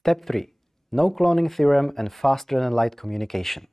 Step 3. No cloning theorem and faster than light communication.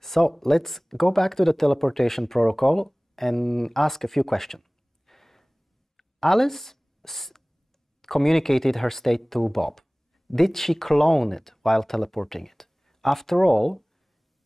So let's go back to the teleportation protocol and ask a few questions. Alice communicated her state to Bob. Did she clone it while teleporting it? After all,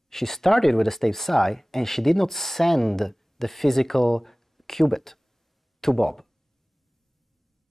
she started with a state psi and she did not send the physical qubit to Bob.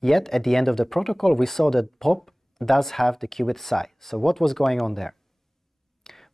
Yet at the end of the protocol, we saw that Bob does have the qubit psi. So what was going on there?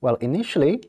Well, initially,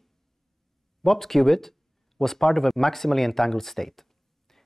Bob's qubit was part of a maximally entangled state.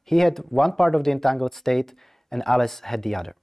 He had one part of the entangled state and Alice had the other.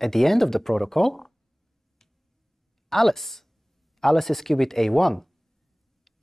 At the end of the protocol, Alice, Alice's qubit A1,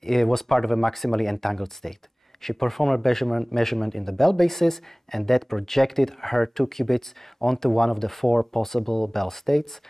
eh, was part of a maximally entangled state. She performed a measurement, measurement in the Bell basis and that projected her two qubits onto one of the four possible Bell states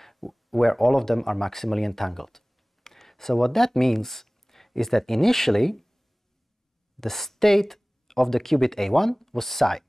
where all of them are maximally entangled. So what that means is that initially the state of the qubit A1 was psi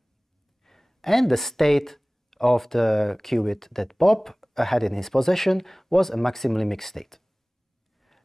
and the state of the qubit that Bob uh, had in his possession was a maximally mixed state.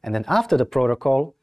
And then after the protocol,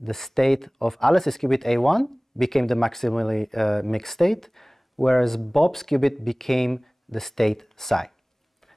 the state of Alice's qubit A1 became the maximally uh, mixed state, whereas Bob's qubit became the state psi.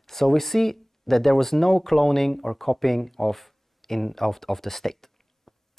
So we see that there was no cloning or copying of, in, of, of the state,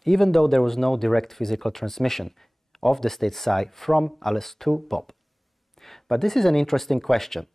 even though there was no direct physical transmission of the state psi from Alice to Bob. But this is an interesting question.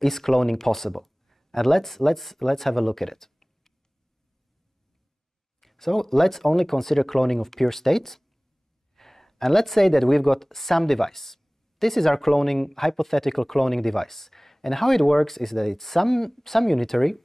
Is cloning possible? And let's, let's, let's have a look at it. So let's only consider cloning of pure states. And let's say that we've got some device. This is our cloning, hypothetical cloning device. And how it works is that it's some, some unitary,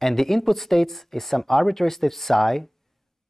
and the input states is some arbitrary state psi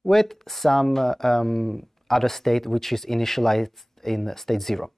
with some uh, um, other state which is initialized in state zero.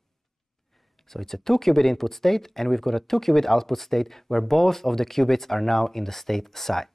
So it's a two qubit input state, and we've got a two qubit output state where both of the qubits are now in the state psi.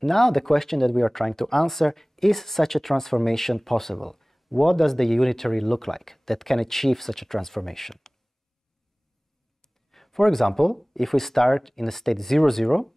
Now the question that we are trying to answer, is such a transformation possible? What does the unitary look like that can achieve such a transformation? For example, if we start in the state 0, 0,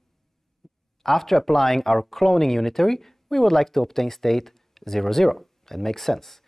after applying our cloning unitary, we would like to obtain state 0, 0. That makes sense.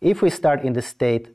If we start in the state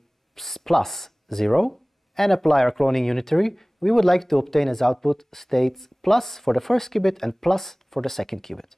plus 0 and apply our cloning unitary, we would like to obtain as output states plus for the first qubit and plus for the second qubit.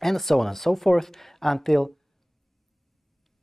And so on and so forth until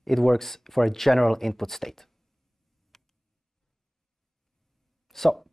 it works for a general input state. So,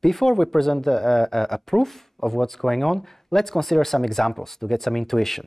before we present a, a, a, proof of what's going on, let's consider some examples to get some intuition.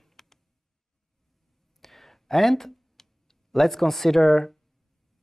And let's consider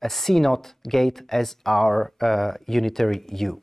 a CNOT gate as our uh, unitary U.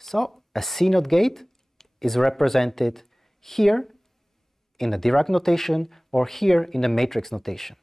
So a CNOT gate is represented here in the Dirac notation or here in the matrix notation.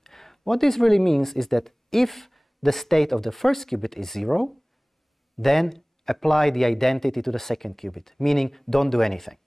What this really means is that if the state of the first qubit is zero, then apply the identity to the second qubit, meaning don't do anything.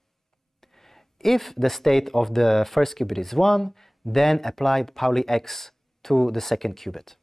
If the state of the first qubit is 1, then apply Pauli X to the second qubit.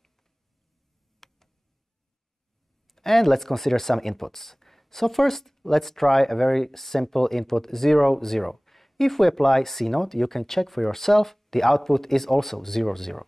And let's consider some inputs. So first, let's try a very simple input 0, 0. If we apply CNOT, you can check for yourself, the output is also 0, 0.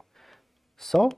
So,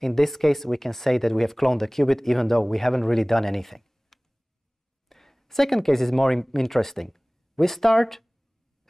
in this case, we can say that we have cloned the qubit even though we haven't really done anything. Second case is more interesting. We start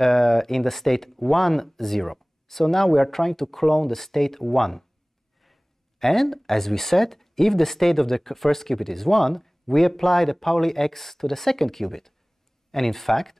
uh, in the state 1, 0. So now we are trying to clone the state 1. And, as we said, if the state of the first qubit is 1, we apply the Pauli X to the second qubit. And in fact,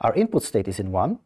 our input state is in 1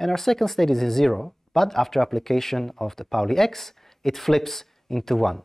and our second state is in 0, but after application of the Pauli X, it flips into 1.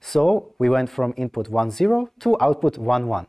So we went from input 1, 0 to output 1, 1.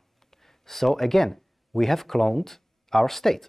So again, we have cloned our state.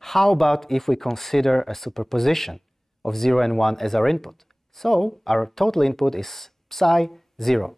How about if we consider a superposition of 0 and 1 as our input? So our total input is psi 0.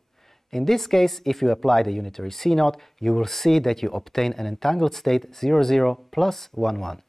In this case, if you apply the unitary CNOT, you will see that you obtain an entangled state 0, 0 plus 1, 1,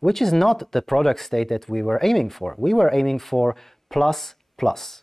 which is not the product state that we were aiming for. We were aiming for plus plus.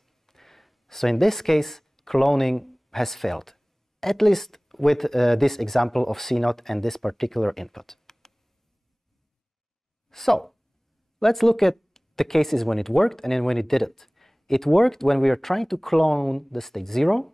So in this case, cloning has failed. at least with uh, this example of CNOT and this particular input. So, let's look at the cases when it worked and then when it didn't. It worked when we were trying to clone the state 0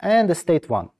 and the state 1.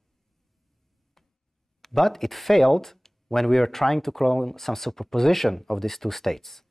But it failed when we were trying to clone some superposition of these two states.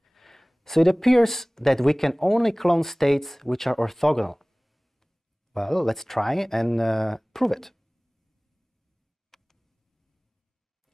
So it appears that we can only clone states which are orthogonal. Well, let's try and uh, prove it.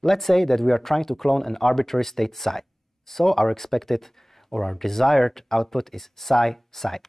Let's say that we are trying to clone an arbitrary state psi. So our expected or our desired output is psi psi.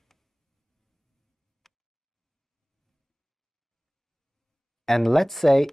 And let's say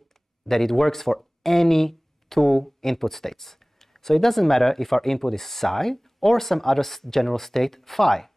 that it works for any two input states. So it doesn't matter if our input is psi or some other general state phi.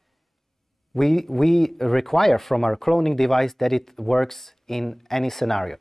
We, we require from our cloning device that it works in any scenario.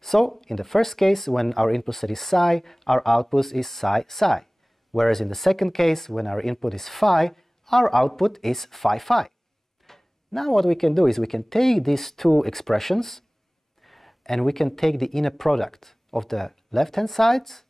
So in the first case, when our input state is psi, our output is psi psi. Whereas in the second case, when our input is phi, our output is phi phi. Now what we can do is we can take these two expressions and we can take the inner product of the left-hand sides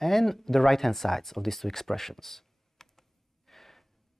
and the right-hand sides of these two expressions.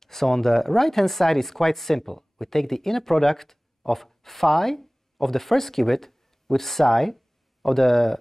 So on the right-hand side, it's quite simple. We take the inner product of phi of the first qubit with psi of the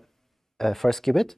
uh, first qubit,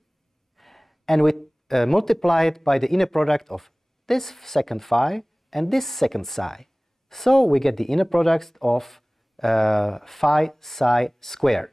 and we uh, multiply it by the inner product of this second phi and this second psi. So we get the inner product of uh, phi psi squared.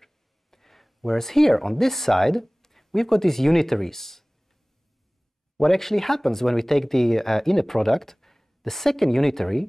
Whereas here on this side, we've got these unitaries. What actually happens when we take the uh, inner product, the second unitary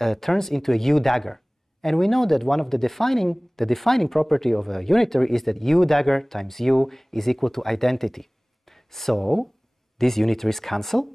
uh, turns into a U dagger. And we know that one of the defining, the defining property of a unitary is that U dagger times U is equal to identity. So these unitaries cancel.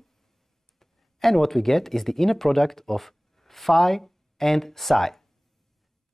And what we get is the inner product of phi and psi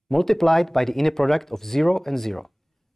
multiplied by the inner product of 0 and 0.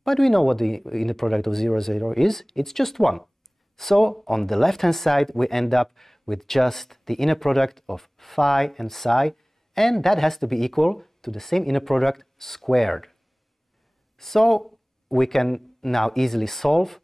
But we know what the inner product of 0, 0 is. It's just 1. So on the left-hand side, we end up with just the inner product of phi and psi, and that has to be equal to the same inner product squared. So we can now easily solve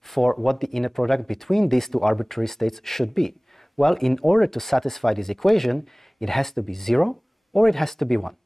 for what the inner product between these two arbitrary states should be. Well, in order to satisfy this equation, it has to be 0 or it has to be 1.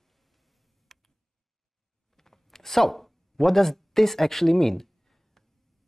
So, what does this actually mean?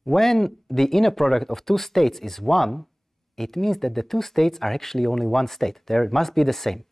When the inner product of two states is 1, it means that the two states are actually only one state. They must be the same,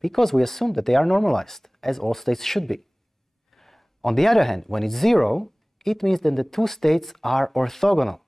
because we assume that they are normalized, as all states should be. On the other hand, when it's 0, it means that the two states are orthogonal.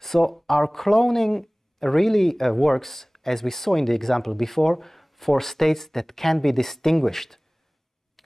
So our cloning really uh, works, as we saw in the example before, for states that can be distinguished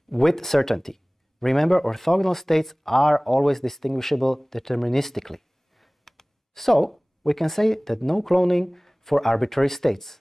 with certainty. Remember, orthogonal states are always distinguishable deterministically. So, we can say that no cloning for arbitrary states.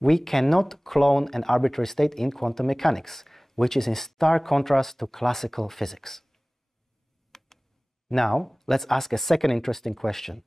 We cannot clone an arbitrary state in quantum mechanics, which is in stark contrast to classical physics. Now, let's ask a second interesting question.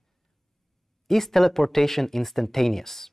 Is teleportation instantaneous?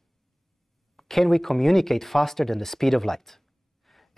Can we communicate faster than the speed of light?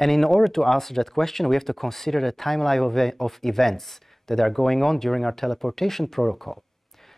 And in order to answer that question, we have to consider the timeline of, of events that are going on during our teleportation protocol.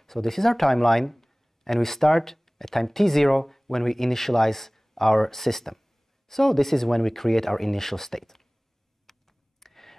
So this is our timeline, and we start at time t0 when we initialize our system. So this is when we create our initial state.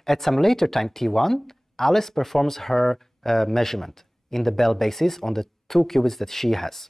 At some later time t1, Alice performs her uh, measurement in the Bell basis on the two qubits that she has.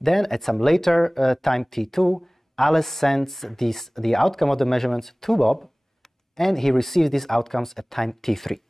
Then at some later uh, time t2, Alice sends these, the outcome of the measurements to Bob, and he receives these outcomes at time t3.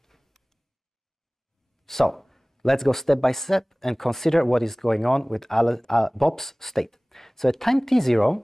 So, let's go step by step and consider what is going on with Alice, uh, Bob's state. So at time t0,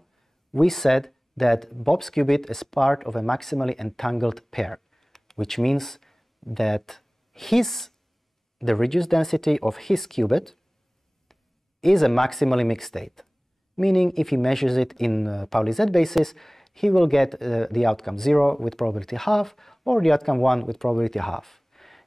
we said that Bob's qubit is part of a maximally entangled pair, which means that his, the reduced density of his qubit is a maximally mixed state meaning if he measures it in uh, Pauli Z basis, he will get uh, the outcome 0 with probability half or the outcome 1 with probability half.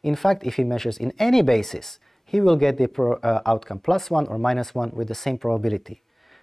In fact, if he measures in any basis, he will get the pro, uh, outcome plus 1 or minus 1 with the same probability.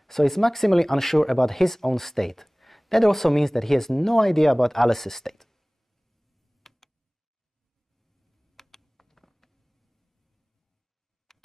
So he's maximally unsure about his own state. That also means that he has no idea about Alice's state.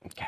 Okay.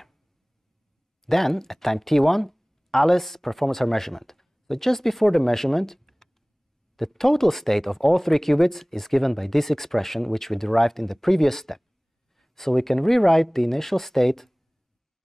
Then, at time t1, Alice performs her measurement. So just before the measurement, the total state of all three qubits is given by this expression, which we derived in the previous step. So we can rewrite the initial state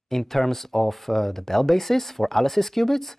in terms of uh, the Bell basis for Alice's qubits,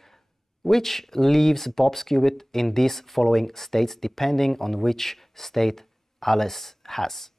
which leaves Bob's qubit in these following states depending on which state Alice has.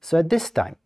So at this time,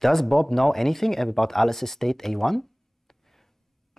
does Bob know anything about Alice's state A1?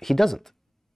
He doesn't,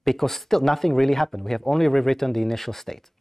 because still nothing really happened. We have only rewritten the initial state.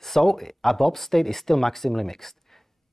So a Bob's state is still maximally mixed.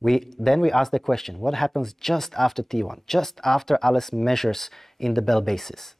We, then we ask the question, what happens just after T1, just after Alice measures in the Bell basis?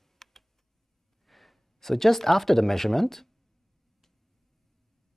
So just after the measurement,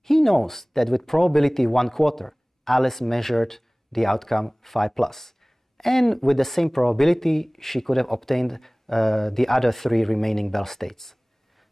he knows that with probability one quarter, Alice measured the outcome phi plus. And with the same probability, she could have obtained uh, the other three remaining Bell states.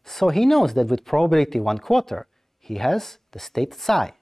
So he knows that with probability one quarter, he has the state psi.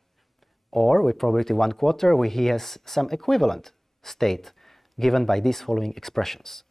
Or with probability one quarter, he has some equivalent state given by these following expressions.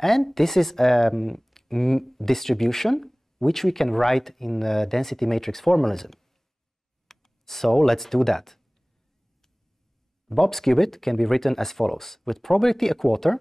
And this is a um, distribution which we can write in the density matrix formalism. So let's do that. Bob's qubit can be written as follows. With probability a quarter,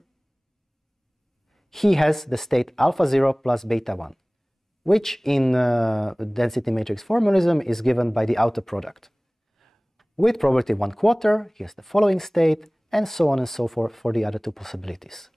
he has the state alpha 0 plus beta 1, which in uh, density matrix formalism is given by the outer product. With probability 1 quarter, he has the following state, and so on and so forth for the other two possibilities.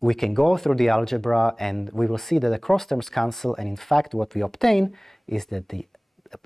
We can go through the algebra and we will see that the cross terms cancel and in fact what we obtain is that the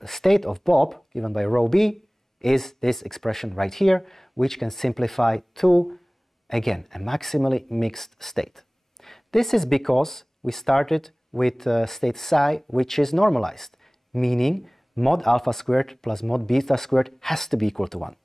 state of Bob given by rho b is this expression right here, which can simplify to, again, a maximally mixed state. This is because we started with uh, state psi, which is normalized, meaning mod alpha squared plus mod beta squared has to be equal to 1.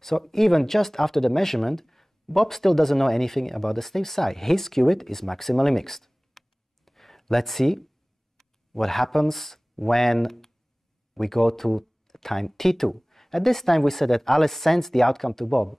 So even just after the measurement, Bob still doesn't know anything about the state psi. His qubit is maximally mixed. Let's see what happens when we go to time t2. At this time we said that Alice sends the outcome to Bob.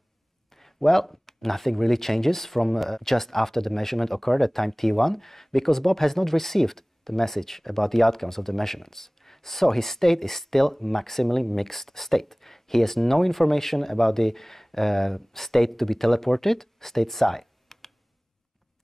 Well, nothing really changes from uh, just after the measurement occurred at time t1 because Bob has not received the message about the outcomes of the measurements. So his state is still maximally mixed state. He has no information about the uh, state to be teleported, state psi.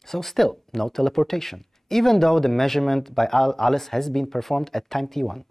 So still, no teleportation, even though the measurement by Alice has been performed at time t1.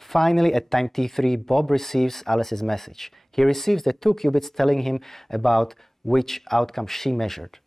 Finally, at time t3, Bob receives Alice's message. He receives the two qubits telling him about which outcome she measured.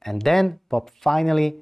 And then Bob finally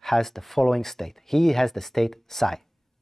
has the following state. He has the state psi,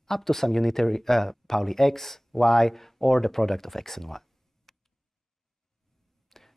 up to some unitary uh, Pauli x, y, or the product of x and y.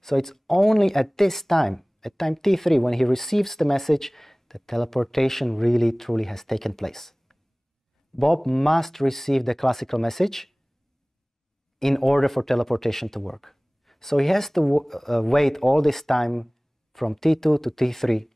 So it's only at this time, at time t3, when he receives the message, that teleportation really truly has taken place. Bob must receive the classical message in order for teleportation to work. So he has to uh, wait all this time from T2 to T3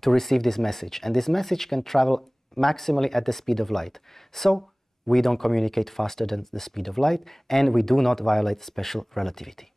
to receive this message. And this message can travel maximally at the speed of light. So we don't communicate faster than the speed of light and we do not violate special relativity.